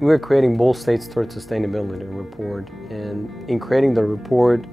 We're creating Ball State's third sustainability report and in creating the report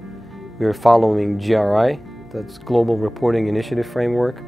we're following GRI, that's Global Reporting Initiative Framework.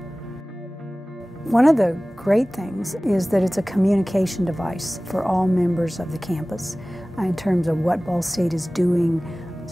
One of the great things is that it's a communication device for all members of the campus uh, in terms of what Ball State is doing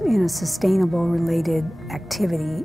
in a sustainable related activity.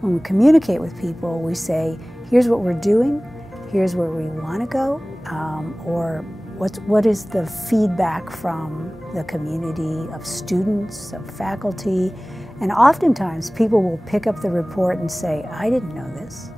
When we communicate with people, we say, here's what we're doing, here's where we want to go, um, or what's, what is the feedback from the community of students, of faculty, and oftentimes people will pick up the report and say, I didn't know this.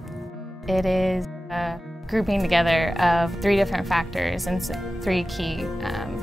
It is a grouping together of three different factors and three key um,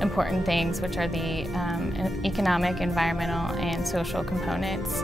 important things, which are the um, economic, environmental, and social components.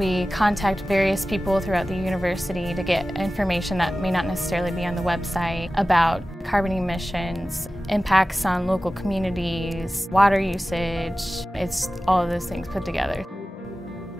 We contact various people throughout the university to get information that may not necessarily be on the website about carbon emissions, impacts on local communities, water usage. It's all of those things put together.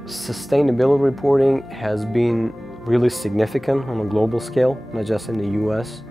Sustainability reporting has been really significant on a global scale, not just in the US.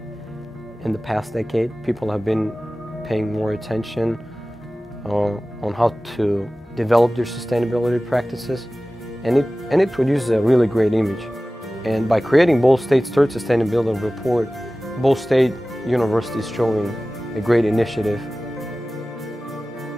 In the past decade, people have been paying more attention uh, on how to develop their sustainability practices and it, and it produces a really great image. And by creating Ball State's third sustainability report, Ball State University is showing a great initiative.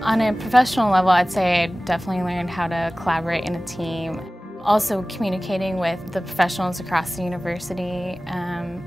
On a professional level, I'd say I definitely learned how to collaborate in a team. Also communicating with the professionals across the university, um,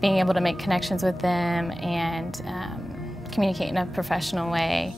being able to make connections with them and um, communicate in a professional way.